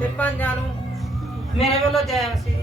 ਤੇ ਭਾਈਆਂ ਨੂੰ ਮੇਰੇ ਵੱਲੋਂ ਜੈ ਮਸੀਹ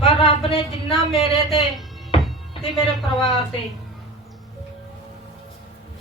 ਪਰ ਰੱਬ ਨੇ ਜਿੰਨਾ ਮੇਰੇ ਤੇ ਤੇ ਮੇਰੇ ਪਰਿਵਾਰ ਤੇ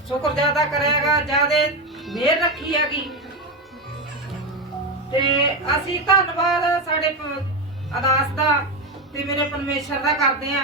ਸ਼ੁਕਰ ਜ਼ਿਆਦਾ ਕਰਿਆਗਾ ਜਿਆਦੇ ਮਿਹਰ ਰੱਖੀ ਹੈਗੀ। ਤੇ ਅਸੀਂ ਧੰਨਵਾਦ ਸਾਡੇ ਅਦਾਸ ਦਾ ਤੇ ਮੇਰੇ ਪਰਮੇਸ਼ਰ ਦਾ ਕਰਦੇ ਆ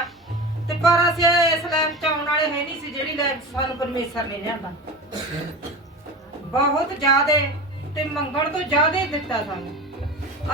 ਤੇ ਪਰ ਅਸੀਂ ਇਸ ਲਾਈਫ ਚ ਆਉਣ ਵਾਲੇ ਹੈ ਨਹੀਂ ਸੀ ਜਿਹੜੀ ਲਾਈਫ ਸਾਨੂੰ ਪਰਮੇਸ਼ਰ ਨੇ ਲਿਆਂਦਾ। ਬਹੁਤ ਜ਼ਿਆਦੇ ਤੇ ਮੰਗਣ ਤੋਂ ਜ਼ਿਆਦੇ ਦਿੱਤਾ ਸਾਨੂੰ।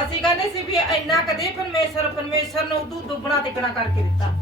ਅਸੀਂ ਕਹਿੰਦੇ ਸੀ ਵੀ ਇੰਨਾ ਕਦੇ ਪਰਮੇਸ਼ਰ ਪਰਮੇਸ਼ਰ ਨੇ ਉਦੋਂ ਦੁੱਗਣਾ ਤਿੱਗਣਾ ਕਰਕੇ ਦਿੱਤਾ।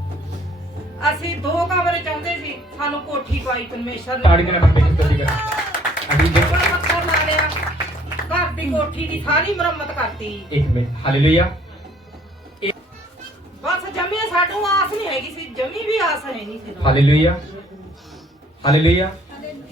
ਅਸੀਂ ਦੋ ਕਮਰੇ ਚਾਹੁੰਦੇ ਸੀ ਸਾਨੂੰ ਕੋਠੀ ਪਾਈ ਪਰਮੇਸ਼ਰ ਨੇ। ਤਾੜੀ ਨਾਲ ਬੰਦੇ ਤਸਦੀ ਕਰ ਅਭੀ ਬੜਾ ਪੱਥਰ ਲਾ ਲਿਆ ਘਰ ਦੀ ਕੋਠੀ ਦੀ ਸਾਰੀ ਮੁਰੰਮਤ ਕਰਤੀ। ਇੱਕ ਮਿੰਟ ਹਾਲੇਲੂਇਆ ਬਸ ਜਮੀ ਸਾਨੂੰ ਆਸ ਨਹੀਂ ਹੈਗੀ ਸੀ ਜਮੀ ਵੀ ਆਸ ਹੈ ਨਹੀਂ ਸੀ। ਹਾਲੇਲੂਇਆ ਹਾਲੇਲੂਇਆ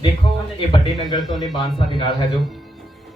ਦੇਖੋ ਇਹ ਵੱਡੇ ਨੰਗਲ ਤੋਂ ਨੇ ਬਾਂਸਾ ਦੇ ਨਾਲ ਹੈ ਜੋ।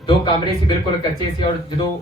ਦੋ ਕਮਰੇ ਸੀ ਬਿਲਕੁਲ ਕੱਚੇ ਸੀ ਔਰ ਜਦੋਂ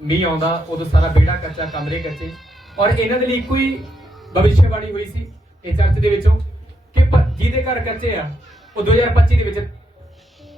ਮੀਂਹ ਆਉਂਦਾ ਉਦੋਂ ਸਾਰਾ ਵਿਹੜਾ ਕੱਚਾ ਕਮਰੇ ਕੱਚੇ। ਔਰ ਇਹਨਾਂ ਦੇ ਲਈ ਇੱਕੋ ਹੀ ਭਵਿੱਖਬਾਣੀ ਹੋਈ ਸੀ ਇਹ ਚਰਚ ਦੇ ਵਿੱਚੋਂ ਕਿ ਜਿਹਦੇ ਘਰ ਕੱਚੇ ਆ ਉਹ 2025 ਦੇ ਵਿੱਚ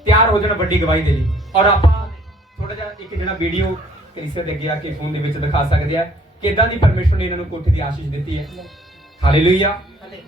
ਤਿਆਰ ਹੋ ਜਾਣਾ ਵੱਡੀ ਗਵਾਹੀ ਦੇ ਲਈ। ਔਰ ਆਪਾਂ ਥੋੜਾ ਜਿਹਾ ਇੱਕ ਜਿਹੜਾ ਵੀਡੀਓ ਕਲੀਸਿਆ ਦੇ ਅੱਗੇ ਆ ਕੇ ਫੋਨ ਦੇ ਵਿੱਚ ਦਿਖਾ ਸਕਦੇ ਆ ਕਿ ਇਦਾਂ ਦੀ ਪਰਮੇਸ਼ਰ ਨੇ ਇਹਨਾਂ ਨੂੰ ਕੋਠੀ ਦੀ ਆਸ਼ੀਸ਼ ਦਿੱਤੀ ਹੈ। ਹਾਲੇਲੂਇਆ ਹਲੇ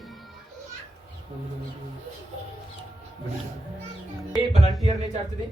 ਇਹ ਵਲੰਟੀਅਰ ਨੇ ਚਰਚ ਦੇ।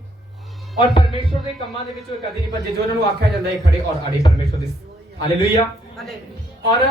ਔਰ ਪਰਮੇਸ਼ਰ ਦੇ ਕੰਮਾਂ ਦੇ ਵਿੱਚੋਂ ਕਦੇ ਨਹੀਂ ਭੱਜੇ ਜੋ ਉਹਨਾਂ ਨੂੰ ਆਖਿਆ ਜਾਂਦਾ ਹੈ ਖੜੇ ਔਰ ਆੜੇ ਪਰਮੇਸ਼ਰ ਦੇ ਹਾਲੇਲੂਇਆ ਹਲੇ ਔਰ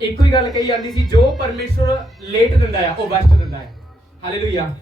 ਇੱਕੋ ਹੀ ਗੱਲ ਕਹੀ ਜਾਂਦੀ ਸੀ ਜੋ ਪਰਮੇਸ਼ਰ ਲੇਟ ਦਿੰਦਾ ਹੈ ਉਹ ਵਸਤ ਦਿੰਦਾ ਹੈ ਹਾਲੇਲੂਇਆ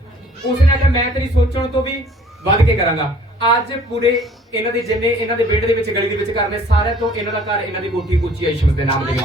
ਉਸਨੇ ਆਖਿਆ ਮੈਂ ਤੇਰੀ ਸੋਚਣ ਤੋਂ ਵੀ ਵੱਧ ਕੇ ਕਰਾਂਗਾ। ਅੱਜ ਪੂਰੇ ਇਹਨਾਂ ਦੇ ਜਿੰਨੇ ਇਹਨਾਂ ਦੇ ਵਿਹੜੇ ਦੇ ਵਿੱਚ ਗਲੀ ਦੇ ਵਿੱਚ ਕਰਨੇ ਸਾਰਿਆਂ ਤੋਂ ਇਹਨਾਂ ਦਾ ਘਰ ਇਹਨਾਂ ਦੀ ਕੋਠੀ ਉੱਚੀ ਆਈ ਸ਼ਬਦ ਦੇ ਨਾਮ ਦੇ ਵਿੱਚ।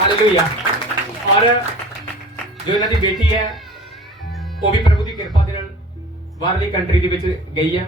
ਹਾਲੇਲੂਇਆ ਔਰ ਜੋ ਇਹਨਾਂ ਦੀ ਬੇਟੀ ਹੈ ਉਹ ਵੀ ਪ੍ਰਭੂ ਦੀ ਕਿਰਪਾ ਦੇ ਨਾਲ ਬਾਹਰਲੀ ਕੰਟਰੀ ਦੇ ਵਿੱਚ ਗਈ ਆ।